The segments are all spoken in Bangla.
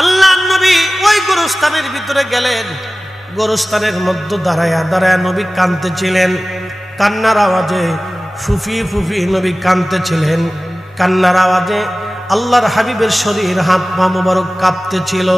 আল্লাহ নবী ওই গোরস্থানের ভিতরে গেলেন। গোরস্থানের মধ্যে দাঁড়ায়া দাঁড়ায়া নবী কান্নার আওয়াজে ফুফি ফুফি নবী কান্নার আওয়াজে আল্লাহর হাবিবের শরীর হাত পা মোবারক কাঁপতেছিল।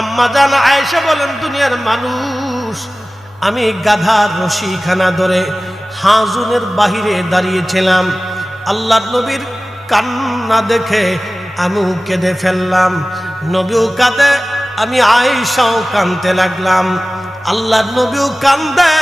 আম্মা জান আয়েশা বলেন, দুনিয়ার মানুষ, আমি গাধার রশিখানা ধরে হাজুনের বাহিরে দাঁড়িয়েছিলাম। আল্লাহ নবীর কান্না দেখে আমিও কেঁদে ফেললাম। নবীও কাঁদে, আমি আয়েশাও কানতে লাগলাম। আল্লাহ নবীও কান্দে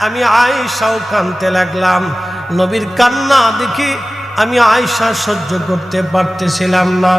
আমি আয়েশাও কানতে লাগলাম। নবীর কান্না দেখি, আমি আয়েশা সহ্য করতে পারতেছিলাম না।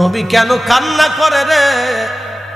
নবী কেন কান্না করে রে?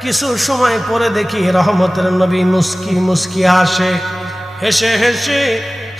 কিছু সময় পরে দেখি রহমতের নবী মুস্কি মুস্কি আসে হেসে হেসে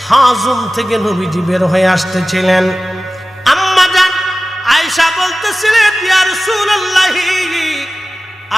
হাজুম থেকে নবীজি বের হয়ে আসতেছিলেন।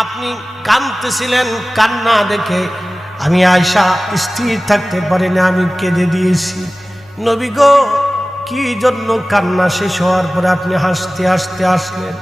আপনি কাঁদতেছিলেন, কান্না দেখে। আমি আয়সা স্থির থাকতে পারি না আমি কেঁদে দিয়েছি। নবী গো, কি জন্য কান্না শেষ হওয়ার পরে আপনি হাসতে হাসতে আসলেন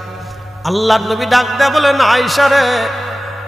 আল্লাহ নবী ডাক দেয়া বলেন আয়সা রে,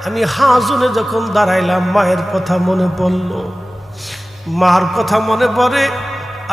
আমি হাজুনে যখন দাঁড়াইলাম, মায়ের কথা মনে পড়ল। মার কথা মনে পড়ে,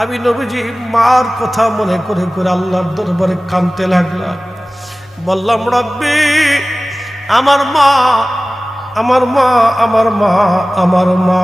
আমি নবীজি মার কথা মনে করে করে আল্লাহর দরবারে কানতে লাগলাম। বললাম, রব্বি, আমার মা আমার মা আমার মা আমার মা।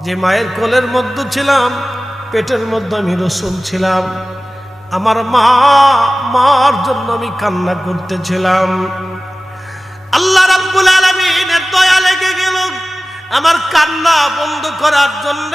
যে মায়ের কোলের মধ্যে ছিলাম, পেটের মধ্যে আমি রসুন ছিলাম। আমার মা, মার জন্য আমি কান্না করতেছিলাম। আল্লাহ রাব্বুল আলামিনের দয়া লেগে গেল আমার কান্না বন্ধ করার জন্য।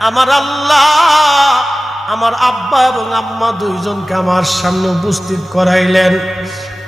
আমার আল্লাহ আমার আব্বা এবং আম্মা দুইজনকে আমার সামনে উপস্থিত করাইলেন।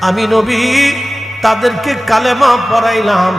আমি নবী, তাদেরকে কালেমা পড়াইলাম।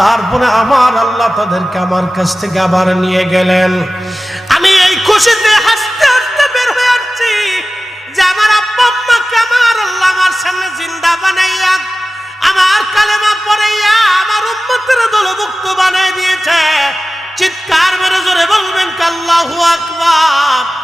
তারপরে আমার আল্লাহ তাদেরকে আমার কাছ থেকে আবার নিয়ে গেলেন। আমি এই খুশিতে হাসতে হাসতে বের হয়ে আসছি যে আমার আব্বা, আম্মাকে আমার আল্লাহ আমার সামনে জিন্দা বানাইয়া, আমার কালেমা পড়াইয়া আমার উম্মতের দলভুক্ত বানাই দিয়েছে। চিৎকার মেরে জোরে বলবেন আল্লাহু আকবার।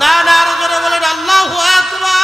না না আরও জোরে বলেন আল্লাহু আকবার।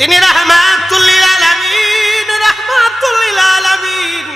তিনি রহমাতুল্লিল আলামিন রহমাতুল্লিল আলামিন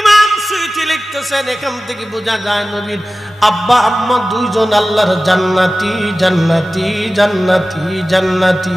ইমাম সুইটি লিখতেছেন এখান থেকে বোঝা যায় নবীর আব্বা আম্মা দুইজন আল্লাহর জান্নাতি জান্নাতি জান্নাতি জান্নাতি।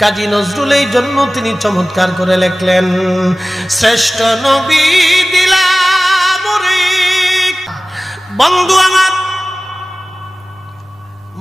কাজী নজরুল এই জন্য তিনি চমৎকার করে লেখলেন, শ্রেষ্ঠ নবী দিলাম বন্ধু আমার,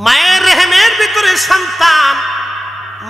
মায়ের রেহেমের ভিতরে সন্তান,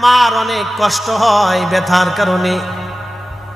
মার অনেক কষ্ট হয় ব্যথার কারণে,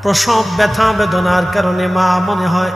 প্রসব ব্যথা বেদনার কারণে মা মনে হয়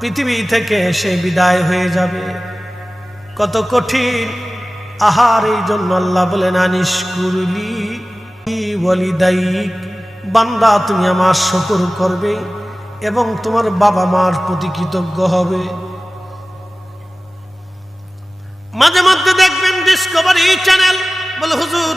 পৃথিবী থেকে সে বিদায় হয়ে যাবে। কত কঠিন আহার এই জন্য আল্লাহ বলেন আনিস কুরলি বান্দা, তুমি আমার শকর করবে এবং তোমার বাবা মার প্রতি কৃতজ্ঞ হবে। মাঝে মধ্যে দেখবেন ডিসকভারি চ্যানেল বলে, হুজুর,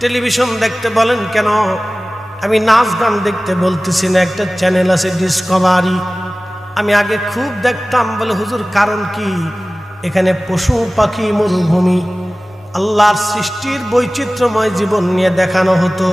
টেলিভিশন দেখতে বলেন কেন? আমি নাচ গান দেখতে বলতেছি না, একটা চ্যানেল আছে ডিসকভারি আমি আগে খুব দেখতাম বলে, হুজুর, কারণ কি? এখানে পশু পাখি মরুভূমি। আল্লাহর সৃষ্টির বৈচিত্র্যময় জীবন নিয়ে দেখানো হতো।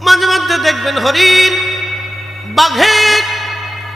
মাঝে মধ্যে দেখবেন হরিণ, বাঘের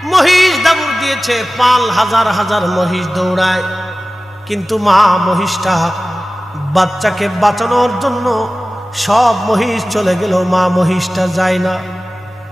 মহিষ দাবুর দিয়েছে পাল হাজার হাজার মহিষ দৌড়ায়। কিন্তু মা মহিষটা বাচ্চাকে বাঁচানোর জন্য সব মহিষ চলে গেল, মা মহিষটা যায় না।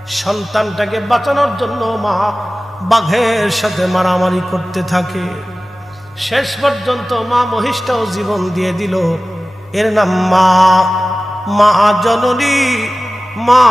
সন্তানটাকে বাঁচানোর জন্য মা বাঘের সাথে মারামারি করতে থাকে। শেষ পর্যন্ত মা মহিষটাও জীবন দিয়ে দিল। এর নাম মা। মা জননী মা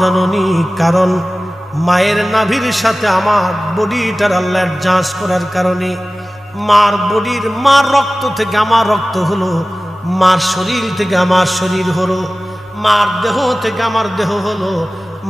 জননী, কারণ মায়ের নাভির সাথে আমার বডিটার আল্লাহর যাঁচ করার কারণে মার বডির, মার রক্ত থেকে আমার রক্ত হলো, মার শরীর থেকে আমার শরীর হলো, মার দেহ থেকে আমার দেহ হলো,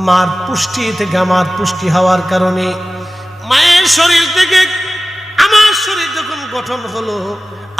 মার পুষ্টি থেকে আমার পুষ্টি হওয়ার কারণে মায়ের শরীর থেকে গঠন হলো,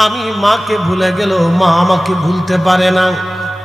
আমি মাকে ভুলে গেল মা আমাকে ভুলতে পারে না।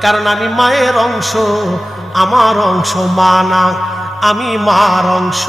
কারণ আমি মায়ের অংশ, আমার অংশ মা না। আমি মার অংশ,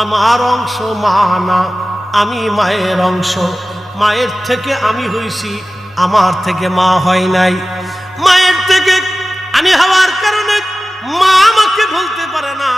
আমার অংশ মা না। আমি মায়ের অংশ, মায়ের থেকে আমি হইছি, আমার থেকে মা হয় নাই। মায়ের থেকে আমি হওয়ার কারণে মা আমাকে ভুলতে পারে না।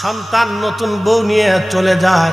সন্তান নতুন বউ নিয়ে চলে যায়,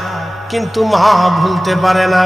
কিন্তু মা ভুলতে পারে না।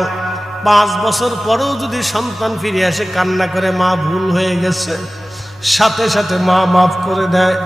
পাঁচ বছর পরেও যদি সন্তান ফিরে আসে, কান্না করে মা ভুল হয়ে গেছে। সাথে সাথে মা মাফ করে দেয়।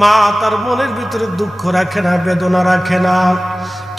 মা তার মনের ভিতরে দুঃখ রাখে না, বেদনা রাখে না।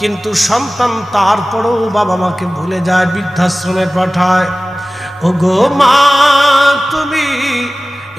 কিন্তু সন্তান তারপরেও বাবা মাকে ভুলে যায়, বৃদ্ধাশ্রমে পাঠায়। ও গো মা, তুমি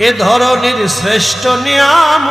এ ধরনের শ্রেষ্ঠ নিয়াম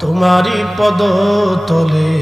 তোমারই পদ তলে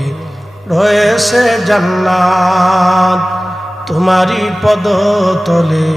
রয়েছে জান্নাত। তোমারই পদ তলে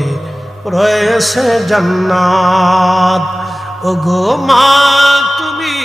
রয়েছে জান্নাত। ও গো মা, তুমি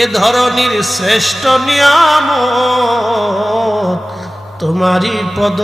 এ ধরনের শ্রেষ্ঠ নিয়ামত। তোমারই পদ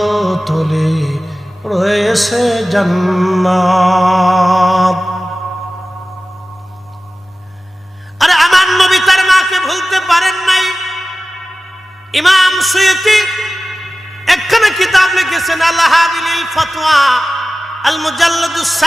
তলে রয়েছে জান্নাত। সুয়ুতি একখানে কিতাব লিখেছেন আল্লাহ ফতোয়া আল মুজাল্লাদুস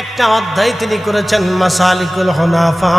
একটা অধ্যায় তিনি করেছেন, মাসালিকুল হনাফা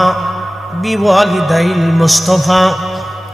বিওয়ালিদাইল মুস্তফা।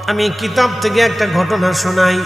আমি কিতাব থেকে একটা ঘটনা শোনাই।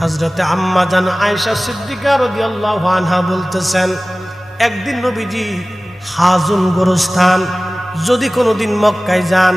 হজরতে আম্মা জান আয়েশা সিদ্দিকা আনহা বলতেছেন, একদিন নবীজি হাজুন গোরস্থান, যদি কোনোদিন মক্কায় যান,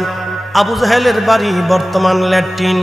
আবু জাহেলের বাড়ি বর্তমান ল্যাট্রিন।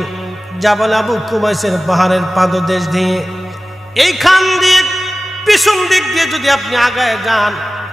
জাবাল আবু কুবাইসের পাহাড়ের পাদদেশ দিয়ে এইখান দিয়ে পিছন দিক দিয়ে যদি আপনি আগায় যান,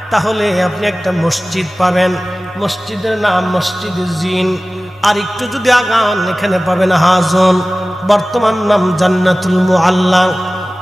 তাহলে আপনি একটা মসজিদ পাবেন। মসজিদের নাম মসজিদ জিন। আর একটু যদি আগান, এখানে পাবেন হাজন। বর্তমান নাম জান্নাতুল মুআল্লা।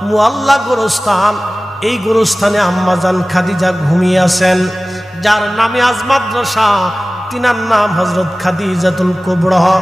মুআল্লা গোরস্থান। এই গোরস্থানে আম্মাজান খাদিজা ঘুমিয়ে আছেন। যার নামে আজ মাদ্রাসা, তিনার নাম হজরত খাদিজাতুল কুবরা।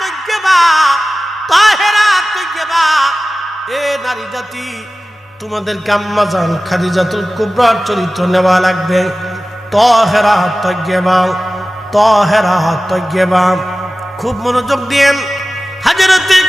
এ নারী জাতি তোমাদের কাম্মা জান খাদিজাতুল কুবরার চরিত্র নেওয়া লাগবে। তহেরা তৈবা তহেরা তৈবা খুব মনোযোগ দিয়েন। হাজরতে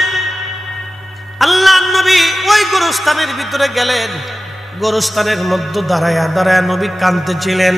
আল্লাহ নবী ওই গোরস্থানের ভিতরে গেলেন। গোরস্থানের মধ্য দাঁড়ায়া দাঁড়ায়া নবী কাঁদতেছিলেন।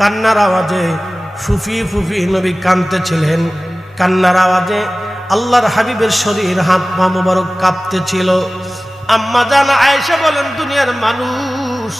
কান্নার আওয়াজে ফুফি ফুফি নবী কাঁদতেছিলেন। কান্নার আওয়াজে আল্লাহর হাবিবের শরীর হাত পা মোবারক কাঁপতেছিল। আম্মা জান আয়েশা বলেন, দুনিয়ার মানুষ,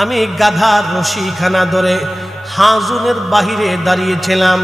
আমি গাধার রশিখানা ধরে হাজুনের বাহিরে দাঁড়িয়েছিলাম।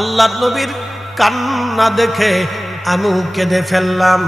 আল্লাহ নবীর কান্না দেখে আমিও কেঁদে ফেললাম।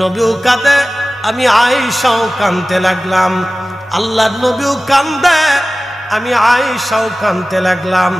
নবীও কাঁদে, আমি আয়েশাও কানতে লাগলাম। আল্লাহ নবীও কান্দে আমি আয়েশাও কানতে লাগলাম।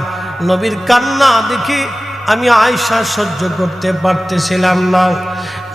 নবীর কান্না দেখি আমি আয়সা সহ্য করতে পারতেছিলাম না।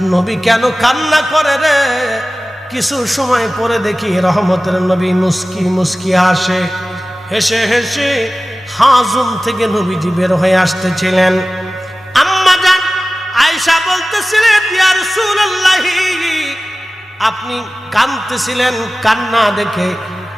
নবী কেন কান্না করে রে? কিছু সময় পরে দেখি রহমতের নবী মুস্কি মুস্কি আসে। হেসে হেসে হাজুম থেকে নবীজি বের হয়ে আসতেছিলেন। আয়েশা বলতেছিলেন আপনি কাঁদতেছিলেন কান্না দেখে।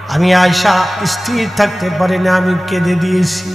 আমি আয়সা স্থির থাকতে পারি না আমি কেঁদে দিয়েছি।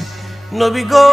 নবী গো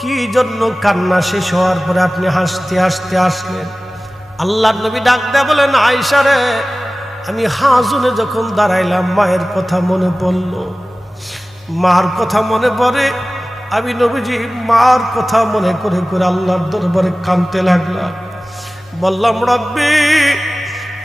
কি জন্য কান্না শেষ হওয়ার পরে আপনি হাসতে হাসতে আসলেন? আল্লাহ নবী ডাক দেয় বলেন আয়সা রে, আমি হাজুনে যখন দাঁড়াইলাম, মায়ের কথা মনে পড়ল। মার কথা মনে পড়ে, আমি নবীজি মার কথা মনে করে করে আল্লাহর দরবারে কানতে লাগলাম। বললাম, রব্বি,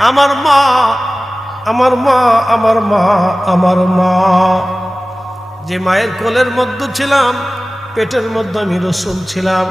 আমার মা আমার মা আমার মা আমার মা। যে মায়ের কোলের মধ্যে ছিলাম পেটের মধ্যে আমি রসুন ছিলাম।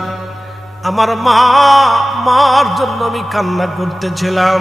আমার মা, মার জন্য আমি কান্না করতেছিলাম।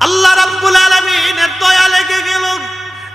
আল্লাহ রাব্বুল আলামিনের দয়া লেগে গেল।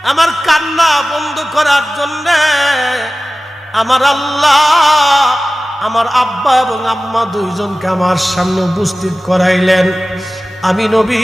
আমার কান্না বন্ধ করার জন্য আমার আল্লাহ, আমার আব্বা এবং আম্মা দুইজনকে আমার সামনে উপস্থিত করাইলেন। আমি নবী,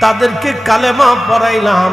তাদেরকে কালেমা পড়াইলাম।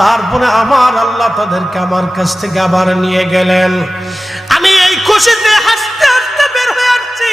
তারপরে আমার আল্লাহ তাদেরকে আমার কাছ থেকে আবার নিয়ে গেলেন। আমি এই খুশিতে হাসতে হাসতে বের হয়ে আসছি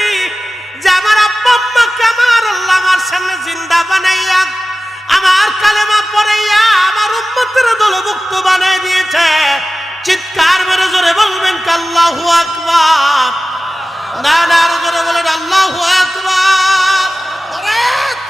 যে আমার আব্বা আম্মাকে আমার আল্লাহ আমার সামনে জিন্দা বানাইয়া, আমার কালেমা পড়াইয়া আমার উম্মতের দলভুক্ত বানাই দিয়েছে। চিৎকার মেরে জোরে বলবেন কাল্লাহু আকবার? না না, আরও জোরে বলেন আল্লাহু আকবার।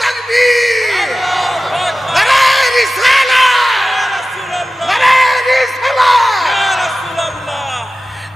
তাকবীর।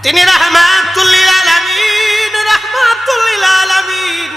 তিনি রাহমাতুল্লিল আলামিন রাহমাতুল্লিল আলামিন।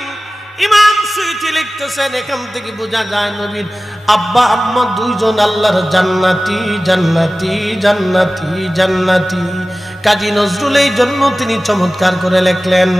ইমাম সুইটি লিখতেছেন, এখান থেকে বোঝা যায় নবীর, আব্বা, আম্মা দুইজন আল্লাহর জান্নাতি জান্নাতি জান্নাতি জান্নাতি। কাজী নজরুল এই জন্য তিনি চমৎকার করে লেখলেন,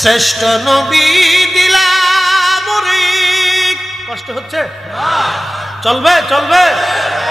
শ্রেষ্ঠ নবী দিলাম কষ্ট হচ্ছে? চলবে চলবে।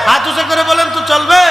হাত উঁচে করে বলেন তো চলবে।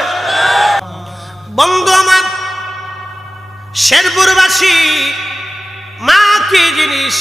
বঙ্গ আমার শেরপুরবাসী, মা কি জিনিস?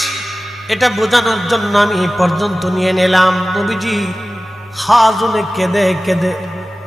এটা বোঝানোর জন্য আমি পর্যন্ত নিয়ে নিলাম। নবীজি হাজনে কেঁদে কেঁদে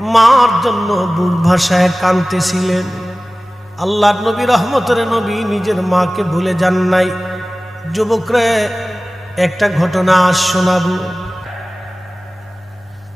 মার জন্য বুক ভাষায় কাঁদতেছিলেন। আল্লাহ নবী রহমতের নবী নিজের মাকে ভুলে যান নাই। যুবকরে, একটা ঘটনা শোনাবো।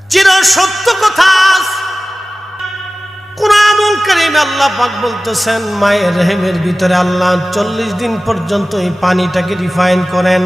চির সত্য কথা কোরআনুল কারীমে আল্লাহ পাক বলতেছেন, মায়ের রেহেমের ভিতরে আল্লাহ চল্লিশ দিন পর্যন্ত এই পানিটাকে রিফাইন করেন।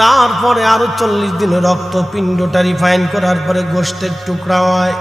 তারপরে আরও চল্লিশ দিন রক্তপিণ্ডটা রিফাইন করার পরে গোষ্ঠের টুকরা হয়।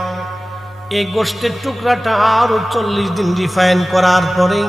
এই গোষ্ঠের টুকরাটা আরও চল্লিশ দিন রিফাইন করার পরে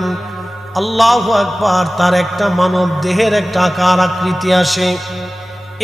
আল্লাহ একবার তার একটা মানব দেহের একটা আকার আকৃতি আসে।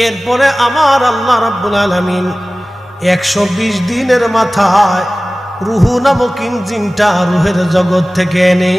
এরপরে আমার আল্লাহ রাব্বুল আলামিন একশো বিশ দিনের মাথায় রুহু নামক ইঞ্জিনটা রুহের জগৎ থেকে এনে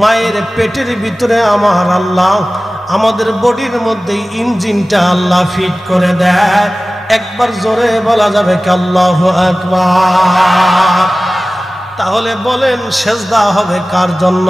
মায়ের পেটের ভিতরে আমার আল্লাহ, আমাদের বডির মধ্যে ইঞ্জিনটা আল্লাহ ফিট করে দেয়। একবার জোরে বলা যাবে কি আল্লাহ আকবার। তাহলে বলেন সেজদা হবে কার জন্য?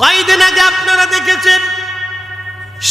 কয়দিন আগে আপনারা দেখেছেন,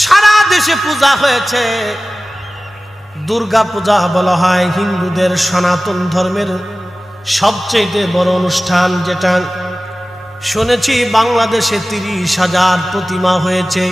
সারা দেশে পূজা হয়েছে। দুর্গা পূজা বলা হয় হিন্দুদের সনাতন ধর্মের সবচেয়ে বড় অনুষ্ঠান যেটা। শুনেছি বাংলাদেশে তিরিশ হাজার প্রতিমা হয়েছে।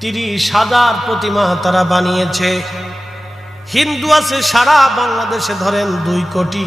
তিরিশ হাজার প্রতিমা তারা বানিয়েছে। হিন্দু আছে সারা বাংলাদেশে ধরেন দুই কোটি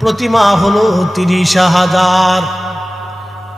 প্রতিমা হলো তিরিশ হাজার।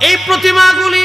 এই প্রতিমাগুলি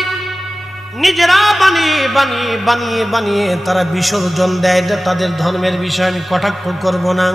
নিজেরা বানিয়ে বানিয়ে বানিয়ে বানিয়ে তারা বিসর্জন দেয়। এটা তাদের ধর্মের বিষয়, আমি কটাক্ষ করব না।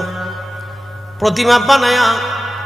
প্রতিমা বানায়া,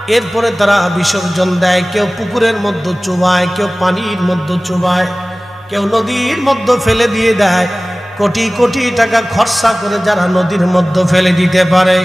এরপরে তারা বিসর্জন দেয়। কেউ পুকুরের মধ্যে চুবায়, কেউ পানির মধ্যে চুবায়, কেউ নদীর মধ্যে ফেলে দিয়ে দেয়। কোটি কোটি টাকা খরচা করে যারা নদীর মধ্যে ফেলে দিতে পারে।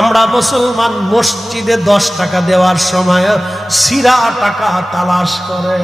আমরা মুসলমান, মসজিদে দশ টাকা দেওয়ার সময় সিরা টাকা তালাশ করে।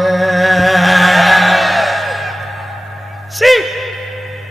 সি,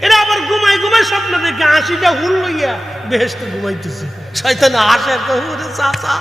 এরা আবার ঘুমাই ঘুমাই স্বপ্ন দেখে আশিটা হুল লইয়া বেহেস্তে ঘুমাইতেছে। শয়তানে আসে হুরে চাচা।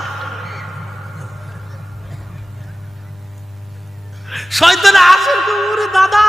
শয়তানে আসে হুরে দাদা।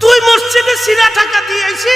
তুই মসজিদে সিরা টাকা দিয়ে আইছে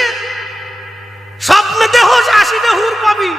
স্বপ্নে দেহ আশিটা হুর পাবি।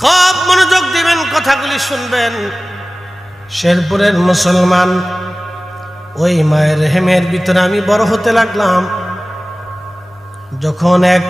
খুব মনোযোগ দিবেন কথাগুলি শুনবেন। শেরপুরের মুসলমান ওই মায়ের হেমের ভিতরে আমি বড় হতে লাগলাম। যখন এক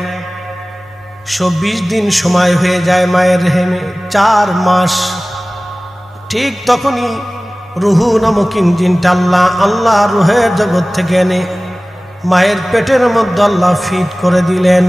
চব্বিশ দিন সময় হয়ে যায় মায়ের হেমে, চার মাস, ঠিক তখনই রুহু নামক ইঞ্জিনটা আল্লাহ আল্লাহ রুহের জগৎ থেকে এনে মায়ের পেটের মধ্যে আল্লাহ ফিট করে দিলেন।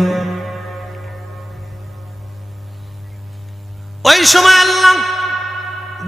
ওই সময় আল্লাহ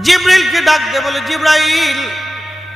জিব্রাইলকে ডাক দে বলে, জিব্রাইল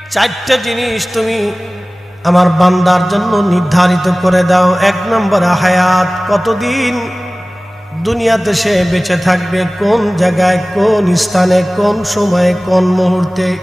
চারটা জিনিস তুমি আমার বান্দার জন্য নির্ধারিত করে দাও। এক নম্বর, হায়াত। কতদিন দুনিয়াতে সে বেঁচে থাকবে? কোন জায়গায়, কোন স্থানে, কোন সময়ে, কোন মুহূর্তে?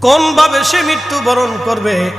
কোনভাবে সে মৃত্যুবরণ করবে?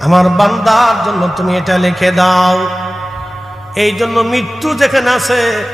আমার বান্দার জন্য তুমি এটা লিখে দাও। এই জন্য মৃত্যু যেখানে আছে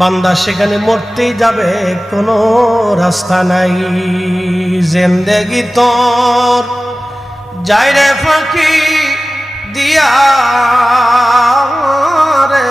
বান্দা সেখানে মরতেই যাবে, কোনো রাস্তা নাই। জেন্দেগি তোর যাই রে ফাঁকি দিয়া রে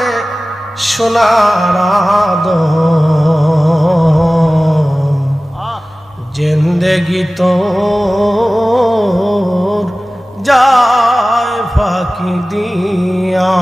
সোনার জিন্দেগি তোর, যায় ফাঁকি দিয়া।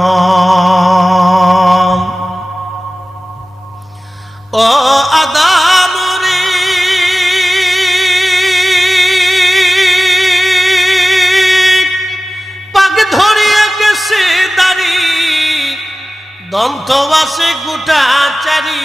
দন্ত বাসে গোটা চারি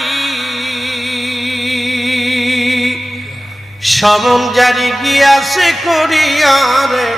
সমন জারি গিয়াছে করিয়ারে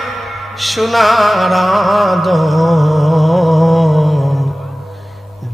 সোনার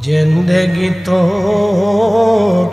জেন্দেগি তোর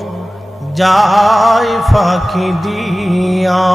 যায় ফাঁকি দিয়াম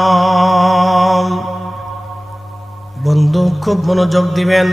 বন্ধু, খুব মনোযোগ দিবেন।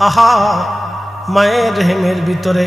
আহা! মায়ের হেমের ভিতরে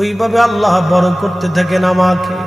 ওইভাবে আল্লাহ বড় করতে থাকেন আমাকে।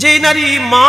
যেই নারী মা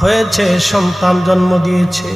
হয়েছে, সন্তান জন্ম দিয়েছে,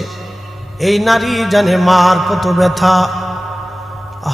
এই নারী জানে মার কত ব্যথা।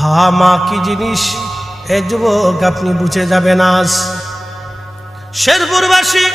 হা মা, কি জিনিস? এ যুবক, আপনি বুঝে যাবেন আজ। শেরপুরবাসী,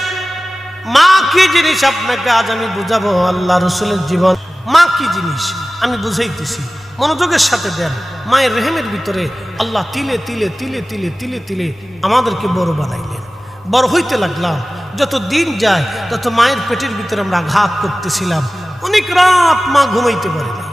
মা, কি জিনিস আপনাকে আজ আমি বুঝাবো? আল্লাহ রসুলের জীবন। মা, কি জিনিস? আমি বুঝাইতেছি। মনোযোগের সাথে দেন। মায়ের রেহেমের ভিতরে আল্লাহ তিলে তিলে তিলে তিলে তিলে তিলে আমাদেরকে বড় বানাইলেন। বড় হইতে লাগলাম। যত দিন যায়, তত মায়ের পেটের ভিতরে আমরা আঘাত করতেছিলাম। অনেক রাত মা ঘুমাইতে পারে না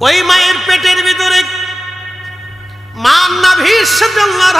ওই মায়ের পেটের ভিতরে মা নাভির সাথে আল্লাহ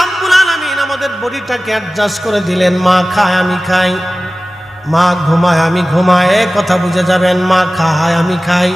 আমাদের বডিটাকে অ্যাডজাস্ট করে দিলেন। মা খায়, আমি খাই। মা ঘুমায়, আমি ঘুমায়, কথা বুঝে যাবেন। মা খায়, আমি খাই।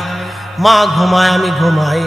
মা ঘুমায়, আমি ঘুমাই।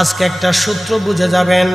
আজকে একটা সূত্র বুঝে যাবেন,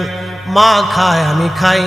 মা খায়, আমি খাই,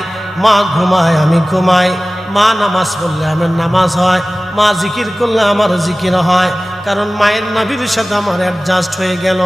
মা ঘুমায়, আমি ঘুমাই। মা নামাজ পড়লে আমার নামাজ হয়, মা জিকির করলে আমার জিকির হয়, কারণ মায়ের নাভির সাথে আমার অ্যাডজাস্ট হয়ে গেল।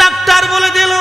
ডাক্তার বলে দিল,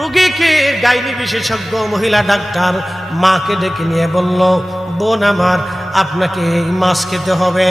রোগীকে গাইনি বিশেষজ্ঞ মহিলা ডাক্তার মাকে ডেকে নিয়ে বলল বোন আমার, আপনাকে মাছ খেতে হবে,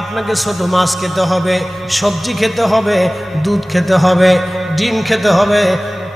আপনাকে ছোট মাছ খেতে হবে, সবজি খেতে হবে, দুধ খেতে হবে, ডিম খেতে হবে,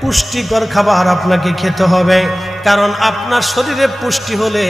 পুষ্টিকর খাবার আপনাকে খেতে হবে। কারণ আপনার শরীরে পুষ্টি হলে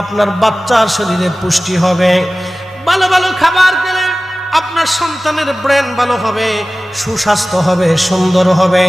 আপনার বাচ্চার শরীরে পুষ্টি হবে। ভালো ভালো খাবার খেলে আপনার সন্তানের ব্রেন ভালো হবে, সুস্বাস্থ্য হবে, সুন্দর হবে।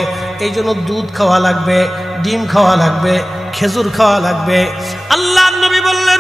এই জন্য দুধ খাওয়া লাগবে, ডিম খাওয়া লাগবে, খেজুর খাওয়া লাগবে। আল্লাহ নবী বললেন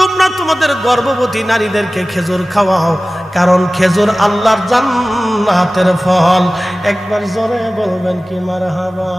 তোমরা তোমাদের গর্ভবতী নারীদেরকে খেজুর খাওয়াও, কারণ খেজুর আল্লাহর জান্নাতের ফল। একবার জোরে বলবেন কি মারহাবা?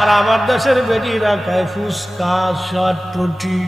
আর আমার দেশের বেটিরা খায় ফুসকা শটপটি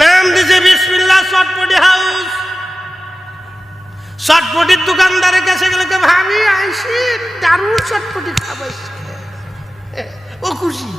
নাম দিছে বিসমিল্লাহ চটপটি হাউস। চটপটির দোকানদারের কাছে গেলে ভাবি, আইসি, দারুণ চটপটি খাবাইছি ও খুশি?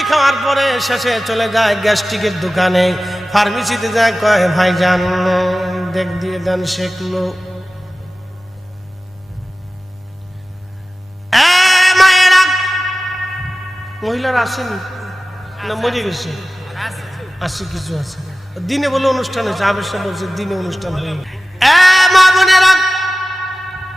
চটপটি খাওয়ার পরে শেষে চলে যায় গ্যাস্ট্রিকের দোকানে। ফার্মেসিতে যায় কয় ভাই যান দেখ দিয়ে দেন শেখলো মহিলারা আসেনি? না মরে গেছে? আছে কিছু আছে। দিনে বলে অনুষ্ঠান হয়েছে আবেশা বলছে দিনে অনুষ্ঠান হয়ে মা বোনেরা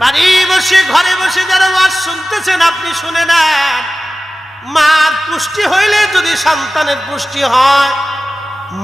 বাড়ি বসে ঘরে বসে যারা ওয়াজ শুনতেছেন আপনি শুনে নেন। মার পুষ্টি হইলে যদি সন্তানের পুষ্টি হয়,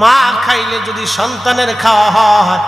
মা খাইলে যদি সন্তানের খাওয়া হয়,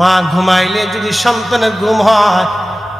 মা ঘুমাইলে যদি সন্তানের ঘুম হয়,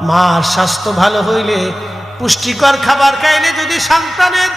মার স্বাস্থ্য ভালো হইলে, পুষ্টিকর খাবার খাইলে যদি সন্তানের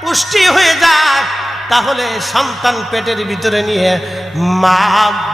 পুষ্টি হয়ে যায়, তাহলে সন্তান পেটের ভিতরে নিয়ে মা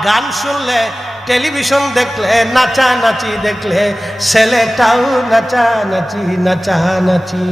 গান শুনলে টেলিভিশন দেখলে নাচা নাচি দেখলে ছেলেটাও নাচা নাচি নাচা নাচি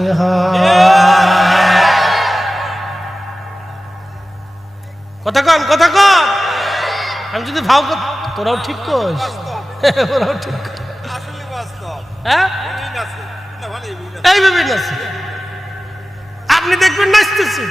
কথা কন কথা কন। আমি যদি ভাও তোরাও ঠিক করিস। ওরাও ঠিক হ্যাঁ? না এইভাবে নাচে আপনি দেখবেন নাচতেছি।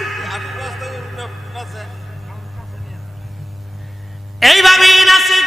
এইভাবেই নাচে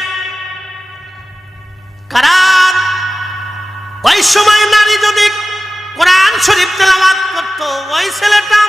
কারণ ওই সময় নারী যদি কোরআন শরীফ তেলাবাদ করত, ওই ছেলেটা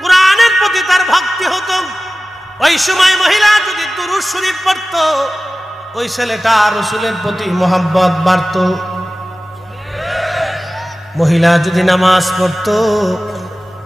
কোরআনের প্রতি তার ভক্তি হতো। ওই সময় মহিলা যদি দুরুজ শরীফ পড়ত, ওই ছেলেটা রসুলের প্রতি মোহাম্মত বাড়ত। মহিলা যদি নামাজ পড়ত,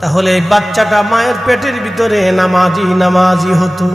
তাহলে বাচ্চাটা মায়ের পেটের ভিতরে নামাজি নামাজি হতো।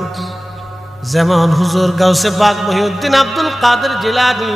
যেমন হুজুর গাউসে পাক মহিউদ্দিন আব্দুল কাদের জিলানি,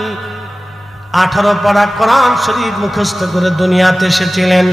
আঠারো পাড়া কোরআন শরীফ মুখস্থ করে দুনিয়াতে এসেছিলেন।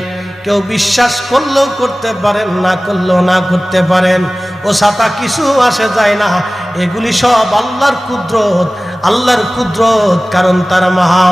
কেউ বিশ্বাস করলেও করতে পারেন, না করলেও না করতে পারেন। ও সাতা কিছু আসে যায় না। এগুলি সব আল্লাহর কুদরত আল্লাহর কুদরত, কারণ তার মহা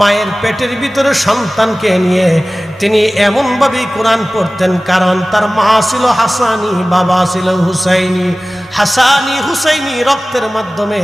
মায়ের পেটের ভিতরে সন্তানকে নিয়ে তিনি এমনভাবেই কোরআন পড়তেন, কারণ তার মা ছিল হাসানি, বাবা ছিল হুসাইনি। হাসানি হুসাইনি রক্তের মাধ্যমে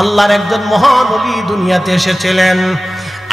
আল্লাহর একজন মহান অলি দুনিয়াতে এসেছিলেন।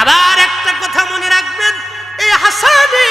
আবার একটা কথা মনে রাখবেন, এই হাসানি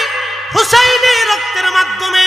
হুসাইনি রক্তের মাধ্যমে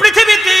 পৃথিবীতে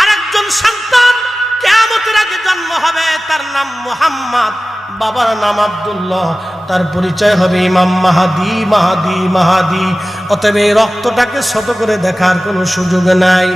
আরেকজন সন্তান কেমন আগে জন্ম হবে, তার নাম মোহাম্মদ। বাবার নাম আব্দুল্লাহ, তার পরিচয় হবে ইমাম মাহাদি মাহাদি মাহাদি। অতএব এই রক্তটাকে ছোট করে দেখার কোনো সুযোগ নাই।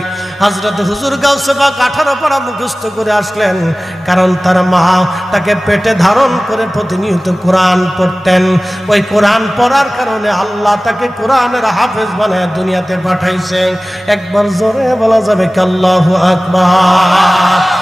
হজরত হুজুর গাউসেবাক আঠারো পাড়া মুখস্থ করে আসলেন, কারণ তার মা তাকে পেটে ধারণ করে প্রতিনিয়ত কোরআন পড়তেন। ওই কোরআন পড়ার কারণে আল্লাহ তাকে কোরআনের হাফেজ বানায় দুনিয়াতে পাঠাইছে। একবার জোরে বলা যাবে কাল্লাহ আকবার।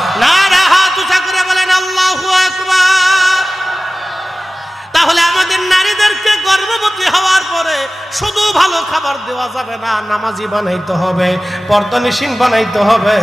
দেওয়া যাবে না, নামাজি বানাইতে হবে পর্দনিসীন বানাইতে হবে,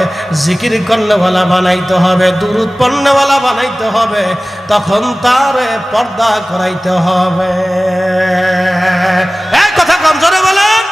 জিকির কর্ণওয়ালা বানাইতে হবে, দুরুদ পণ্যওয়ালা বানাইতে হবে, তখন তার পর্দা করাইতে হবে। এক কথা কম জোরে বলেন।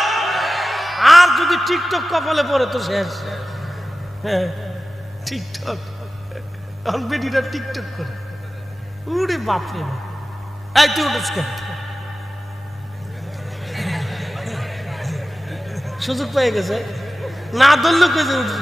আর যদি টিকটক কপালে পড়ে তো শেষ। হ্যাঁ টিকটক। টিকটক করে। উড়ে বাপরে এই তুই উঠিস কেন? সুযোগ পেয়ে গেছে। না ধরলে কে যে উঠছে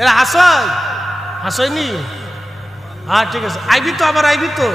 এরা হাসাই হাসাইনি হ্যাঁ ঠিক আছে। আইবি তো আবার আইবি তো?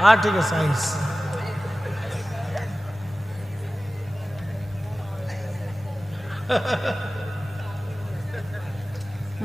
হ্যাঁ ঠিক আছে, আইস।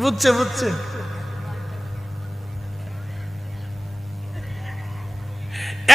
বুঝছে বুঝছে।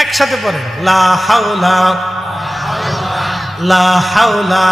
একসাথে পড়ে। লা হাওলা লা হাওলা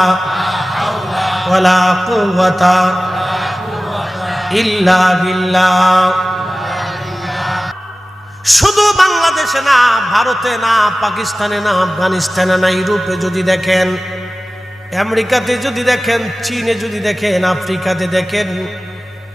ইল্লা শুধু বাংলাদেশে না, ভারতে না, পাকিস্তানে না, আফগানিস্তানে না, ইউরোপে যদি দেখেন, আমেরিকাতে যদি দেখেন, চীনে যদি দেখেন, আফ্রিকাতে দেখেন,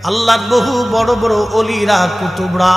আল্লাহর বহু বড় বড় অলিরা, কুতুবরা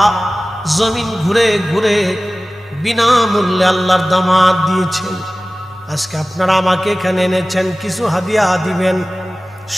জমিন ঘুরে ঘুরে বিনামূল্যে আল্লাহর দামাত দিয়েছেন। আজকে আপনারা আমাকে এখানে এনেছেন, কিছু হাদিয়া দিবেন।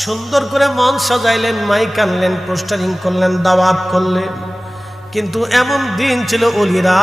সুন্দর করে মন সাজাইলেন, মাইক আনলেন, পোস্টারিং করলেন, দাওয়াত করলেন। কিন্তু এমন দিন ছিল অলিরা,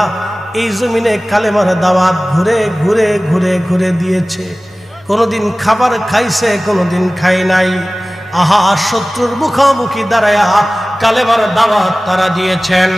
এই জমিনে কালেমার দাওয়াত ঘুরে ঘুরে ঘুরে ঘুরে দিয়েছে। কোনোদিন খাবার খাইছে, কোনোদিন খাই নাই। আহা, শত্রুর মুখোমুখি দাঁড়ায়া কালেমার দাওয়াত তারা দিয়েছেন।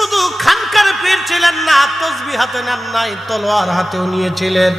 শুধু খানকার পীর ছিলেন না তসবি হাতে নেন নাই তলোয়ার হাতেও নিয়েছিলেন।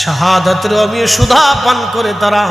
শাহাদাতের আমি সুধা পান করে তারা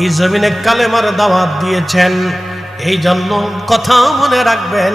এই জমিনে কালেমার দাওয়াত দিয়েছেন। এই জন্য কথা মনে রাখবেন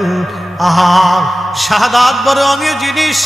আহা শাহাদাত বড় অমীয় জিনিস।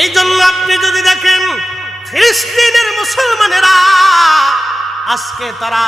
এই জন্য আপনি যদি দেখেন ফিলিস্তিনের মুসলমানেরা আজকে তারা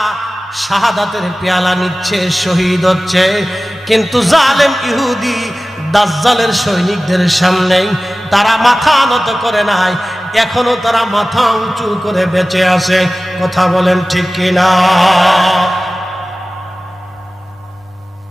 শাহাদাতের পেয়ালা নিচ্ছে, শহীদ হচ্ছে। কিন্তু জালেম ইহুদি, দাজ্জালের সৈনিকদের সামনেই তারা মাথা নত করে নাই। এখনও তারা মাথা উঁচু করে বেঁচে আছে। কথা বলেন ঠিক কিনা?